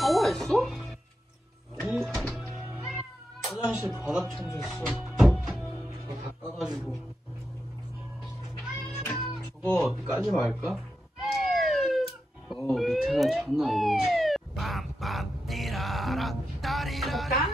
샤워했어? 아니 화장실 바닥 청소했어 저다 까가지고 저, 저거 까지 말까? 어 밑에가 장난 아니네 까?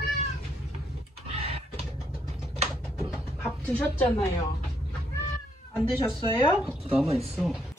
밥 드셨잖아요 안 드셨어요? 밥도 남아있어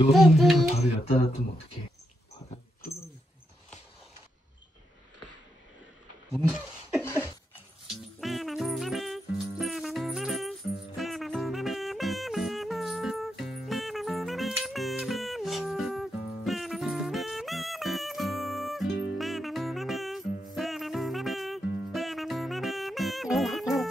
여기 바로 엿다 놨으면 어떡해 뭔데?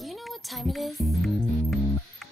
You know what time it is?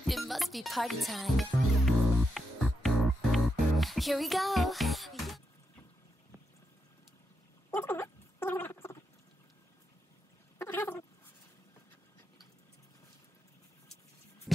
It must be party time. Here we go.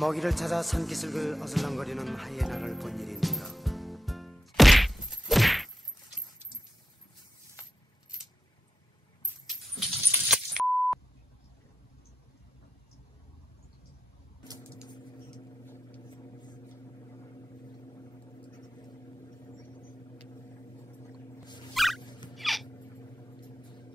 먹이를 찾아 산기슭을 어슬렁거리는 하이에나를 본 일이 있는가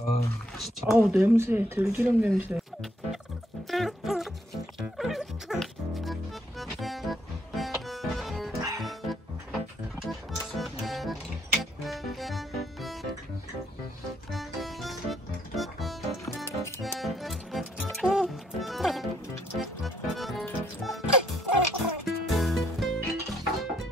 아 진짜 어우 냄새 들기름 냄새.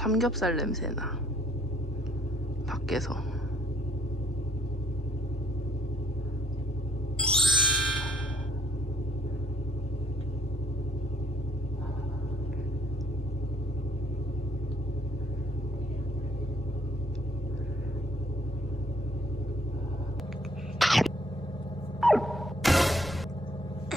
삼겹살 냄새 나. 밖에서.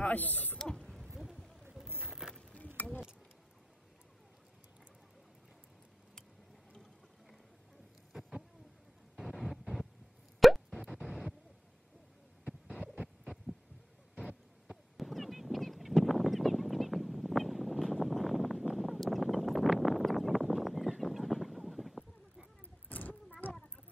아씨.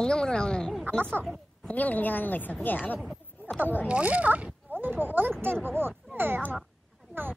공룡으로 나오는 안 봤어. 공룡 등장하는 거 있어. 그게 아마 어떤 뭐, 거 원인가? 원인 보, 원인 극장에서 보고 근데 아마. 그냥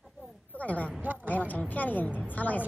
그건 이거야. 마지막 장 피라미드인데. 사막에서.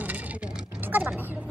끝까지 봤네.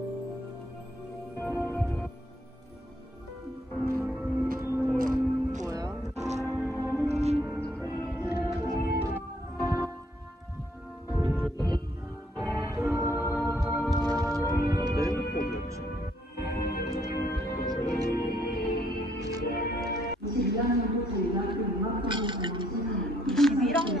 21학년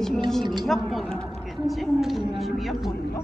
지금 22학번이겠지? 22학번인가?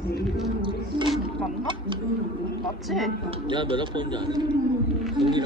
맞나? 맞지? 내가 몇 학번인지 아냐? 동기랑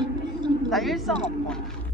나 13학번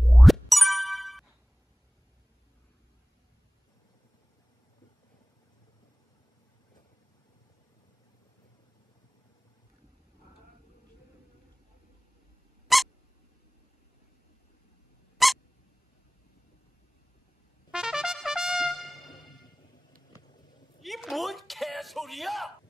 뭔 개소리야?